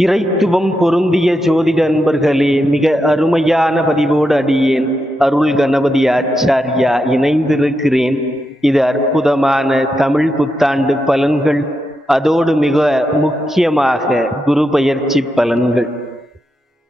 இறைத்துவம் பொருந்திய ஜோதிட அன்பர்களே மிக அருமையான பதிவோடு அடியேன். அருள் கணபதி ஆச்சாரியா இணைந்திருக்கிறேன். இது அற்புதமான தமிழ் புத்தாண்டு பலன்கள். அதோடு மிக முக்கியமாக குரு பயிற்சி பலன்கள்.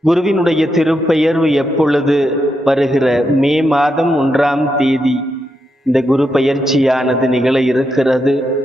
குருவினுடைய திருப்பெயர்வு எப்பொழுது வருகிற மே மாதம் ஒன்றாம் தேதி. இந்த குரு பயிற்சியானது நிகழ இருக்கிறது.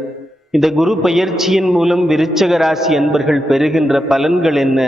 இந்த குரு பயிற்சியின் மூலம் விருச்சக ராசி அன்பர்கள் பெறுகின்ற பலன்கள் என்ன?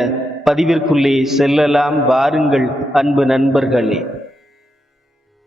பதிவிற்குள்ளே செல்லலாம். வாருங்கள் அன்பு நண்பர்களே.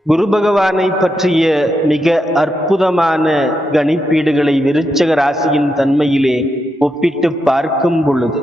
குரு பகவானை பற்றிய மிக அற்புதமான கணிப்பீடுகளை விருச்சக ராசியின் தன்மையிலே ஒப்பிட்டு பார்க்கும் பொழுது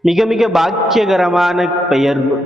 மிக மிக பாக்கியகரமான பெயர்வு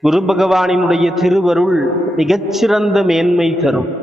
குரு பகவானினுடைய திருவருள் மிகச்சிறந்த மேன்மை தரும்.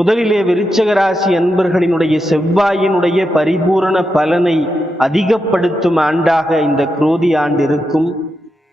முதலிலே விருச்சக ராசி அன்பர்களினுடைய செவ்வாயினுடைய பரிபூரண பலனை அதிகப்படுத்தும் ஆண்டாக இந்த குரோதி ஆண்டு இருக்கும்.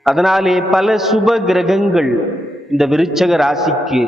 அதனாலே பல சுப கிரகங்கள் இந்த விருச்சக ராசிக்கு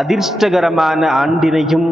அதிர்ஷ்டகரமான ஆண்டினையும்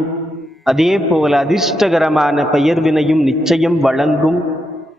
அதே போல அதிர்ஷ்டகரமான பெயர்வினையும் நிச்சயம் வழங்கும்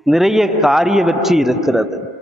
நிறைய காரிய வெற்றி இருக்கிறது.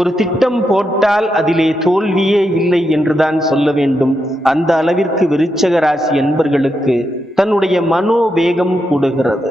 ஒரு திட்டம் போட்டால் அதிலே தோல்வியே இல்லை என்றுதான் சொல்ல வேண்டும். அந்த அளவிற்கு விருச்சக ராசி என்பர்களுக்கு தன்னுடைய மனோவேகம் கூடுகிறது.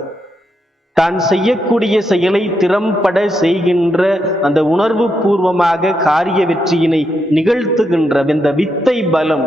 தான் செய்யக்கூடிய செயலை திறம்பட செய்கின்ற அந்த உணர்வு பூர்வமாக காரிய வெற்றியினை நிகழ்த்துகின்ற இந்த வித்தை பலம்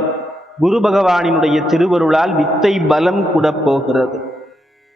குரு பகவானினுடைய திருவருளால் வித்தை பலம் கூட போகிறது.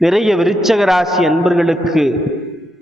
நிறைய விருச்சக ராசி அன்பர்களுக்கு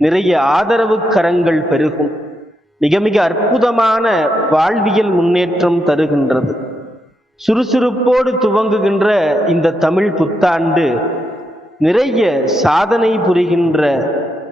நிறைய ஆதரவு கரங்கள் பெருகும். மிக மிக அற்புதமான வாழ்வியல் முன்னேற்றம் தருகின்றது. சுறுசுறுப்போடு துவங்குகின்ற இந்த தமிழ் புத்தாண்டு நிறைய சாதனை புரிகின்ற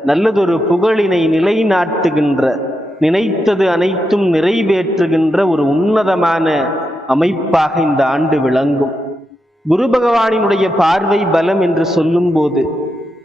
நல்லதொரு புகழினை நிலைநாட்டுகின்ற நினைத்தது அனைத்தும் நிறைவேற்றுகின்ற ஒரு உன்னதமான அமைப்பாக இந்த ஆண்டு விளங்கும். குரு பகவானினுடைய பார்வை பலம் என்று சொல்லும்போது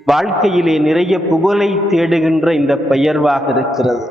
வாழ்க்கையிலே நிறைய புகழை தேடுகின்ற இந்த பெயர்வாக இருக்கிறது.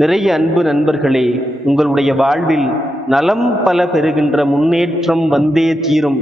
நிறைய அன்பு நண்பர்களே உங்களுடைய வாழ்வில் நலம் பல பெறுகின்ற முன்னேற்றம் வந்தே தீரும்.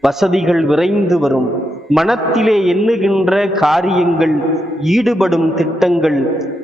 வசதிகள் விரைந்து வரும். மனத்திலே எண்ணுகின்ற காரியங்கள் ஈடுபடும் திட்டங்கள்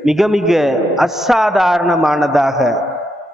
மிக மிக அசாதாரணமானதாக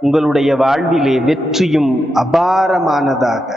உங்களுடைய வாழ்விலே வெற்றியும் அபாரமானதாக.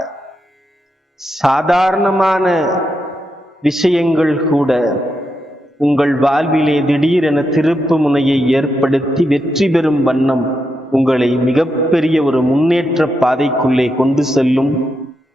சாதாரணமான விஷயங்கள் கூட உங்கள் வாழ்விலே திடீரென திருப்பு முனையை ஏற்படுத்தி வெற்றி பெறும் வண்ணம் உங்களை மிகப்பெரிய ஒரு முன்னேற்ற பாதைக்குள்ளே கொண்டு செல்லும்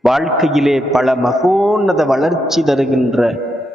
வாழ்க்கையிலே பல மகோன்னத வளர்ச்சி தருகின்ற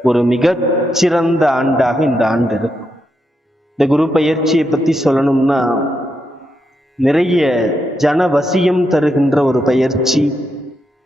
ஒரு மிகச்சிறந்த ஆண்டாக இந்த ஆண்டு இருக்கும். இந்த குரு பயிற்சியை பற்றி சொல்லணும்னா நிறைய ஜனவசியம் தருகின்ற ஒரு பயிற்சி.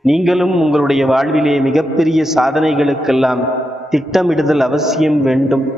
நீங்களும் உங்களுடைய வாழ்விலே மிகப்பெரிய சாதனைகளுக்கெல்லாம் திட்டமிடுதல் அவசியம் வேண்டும்.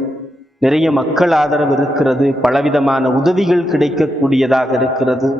நிறைய மக்கள் ஆதரவு இருக்கிறது. பலவிதமான உதவிகள் கிடைக்கக்கூடியதாக இருக்கிறது.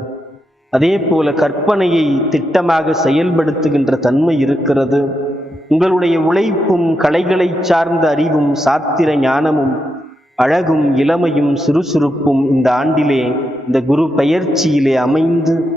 அதே போல கற்பனையை திட்டமாக செயல்படுத்துகின்ற தன்மை இருக்கிறது. உங்களுடைய உழைப்பும் கலைகளை சார்ந்த அறிவும் சாத்திர ஞானமும் அழகும் இளமையும் சுறுசுறுப்பும் இந்த ஆண்டிலே இந்த குரு பயிற்சியிலே அமைந்து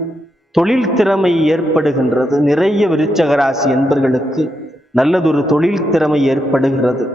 தொழில் திறமை ஏற்படுகின்றது. நிறைய விருச்சகராசி என்பர்களுக்கு நல்லதொரு தொழில் திறமை ஏற்படுகிறது.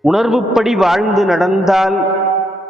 உணர்வுப்படி வாழ்ந்து நடந்தால்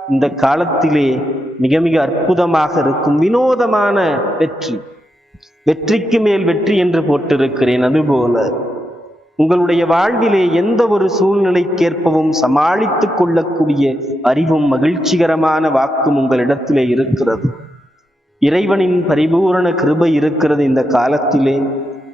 இந்த காலத்திலே மிக மிக அற்புதமாக இருக்கும் வினோதமான வெற்றி. வெற்றிக்கு மேல் வெற்றி என்று போட்டிருக்கிறேன் அதுபோல. உங்களுடைய வாழ்விலே எந்த ஒரு சூழ்நிலைக்கேற்பவும் சமாளித்துக் கொள்ளக்கூடிய அறிவும் மகிழ்ச்சிகரமான வாக்கும் உங்களிடத்திலே இருக்கிறது. இறைவனின் பரிபூரண கிருபை இருக்கிறது இந்த காலத்திலே.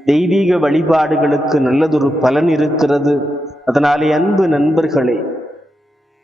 தெய்வீக வழிபாடுகளுக்கு நல்லதொரு பலன் இருக்கிறது. அதனாலே அன்பு நண்பர்களே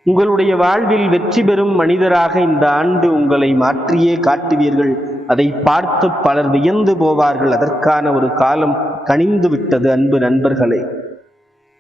உங்களுடைய வாழ்வில் வெற்றி பெறும் மனிதராக இந்த ஆண்டு உங்களை மாற்றியே காட்டுவீர்கள். அதை பார்த்து பலர் வியந்து போவார்கள். அதற்கான ஒரு காலம் கனிந்து விட்டது அன்பு நண்பர்களே.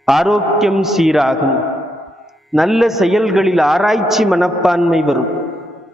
ஆரோக்கியம் சீராகும். நல்ல செயல்களில் ஆராய்ச்சி மனப்பான்மை வரும்.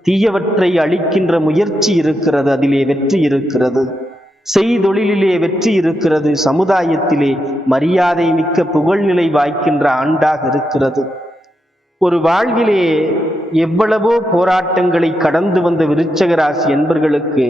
தீயவற்றை அழிக்கின்ற முயற்சி இருக்கிறது. அதிலே வெற்றி இருக்கிறது. செய்தொழிலே வெற்றி இருக்கிறது. சமுதாயத்திலே மரியாதை மிக்க புகழ்நிலை வாய்க்கின்ற ஆண்டாக இருக்கிறது. ஒரு வாழ்விலே எவ்வளவோ போராட்டங்களை கடந்து வந்த விருச்சகராசி என்பர்களுக்கு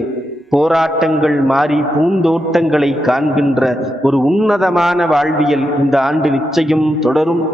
போராட்டங்கள் மாறி பூந்தோட்டங்களை காண்கின்ற ஒரு உன்னதமான வாழ்வியல் இந்த ஆண்டு நிச்சயம் தொடரும்.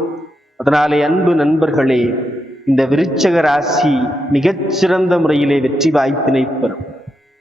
அதனாலே அன்பு நண்பர்களே இந்த விருச்சக ராசி மிகச்சிறந்த முறையிலே வெற்றி வாய்ப்பினை பெறும்.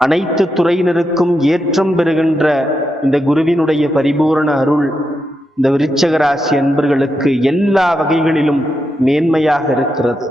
அனைத்து துறையினருக்கும் ஏற்றம் பெறுகின்ற இந்த குருவினுடைய பரிபூரண அருள் இந்த விருச்சக ராசி அன்பர்களுக்கு எல்லா வகைகளிலும் மேன்மையாக இருக்கிறது.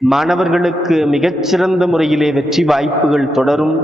மாணவர்களுக்கு மிகச்சிறந்த முறையிலே வெற்றி வாய்ப்புகள் தொடரும்.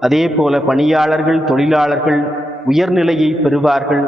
அதே போல பணியாளர்கள் தொழிலாளர்கள் உயர்நிலையை பெறுவார்கள்.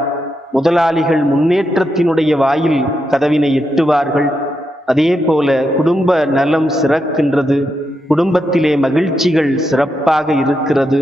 முதலாளிகள் முன்னேற்றத்தினுடைய வாயில் கதவினை எட்டுவார்கள். அதே போல குடும்ப நலம் சிறக்கின்றது. குடும்பத்திலே மகிழ்ச்சிகள் சிறப்பாக இருக்கிறது.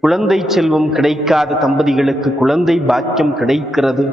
குழந்தை செல்வம் கிடைக்காத தம்பதிகளுக்கு குழந்தை பாக்கியம் கிடைக்கிறது.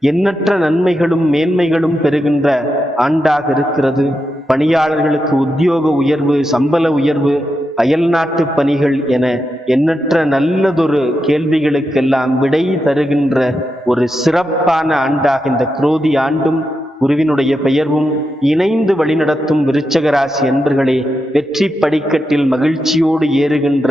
எண்ணற்ற நன்மைகளும் மேன்மைகளும் பெறுகின்ற ஆண்டாக இருக்கிறது. பணியாளர்களுக்கு உத்தியோக உயர்வு சம்பள உயர்வு அயல்நாட்டு பணிகள் என எண்ணற்ற நல்லதொரு கேள்விகளுக்கெல்லாம் விடை தருகின்ற ஒரு சிறப்பான ஆண்டாக இந்த குரோதி ஆண்டும் குருவினுடைய பெயர்வும் இணைந்து வழிநடத்தும் விருச்சக ராசி அன்பர்களே வெற்றி படிக்கட்டில் மகிழ்ச்சியோடு ஏறுகின்ற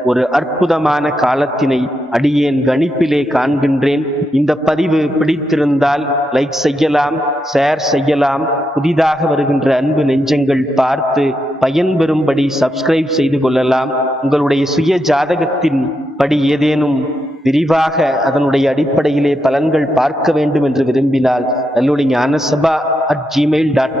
ஒரு அற்புதமான காலத்தினை அடியேன் கணிப்பிலே காண்கின்றேன். இந்த பதிவு பிடித்திருந்தால் லைக் செய்யலாம் ஷேர் செய்யலாம். புதிதாக வருகின்ற அன்பு நெஞ்சங்கள் பார்த்து பயன்பெறும்படி சப்ஸ்கிரைப் செய்து கொள்ளலாம். உங்களுடைய சுய ஜாதகத்தின் படி ஏதேனும் விரிவாக அதனுடைய அடிப்படையிலே பலன்கள் பார்க்க வேண்டும் என்று விரும்பினால் நல்லொளி ஞானசபா அட் ஜிமெயில் டாட்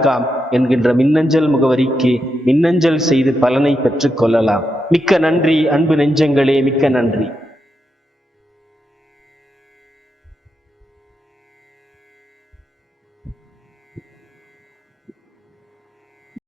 காம் என்கின்ற மின்னஞ்சல் முகவரிக்கு மின்னஞ்சல் செய்து பலனை பெற்றுக்கொள்ளலாம் மிக்க நன்றி அன்பு நெஞ்சங்களே மிக்க நன்றி.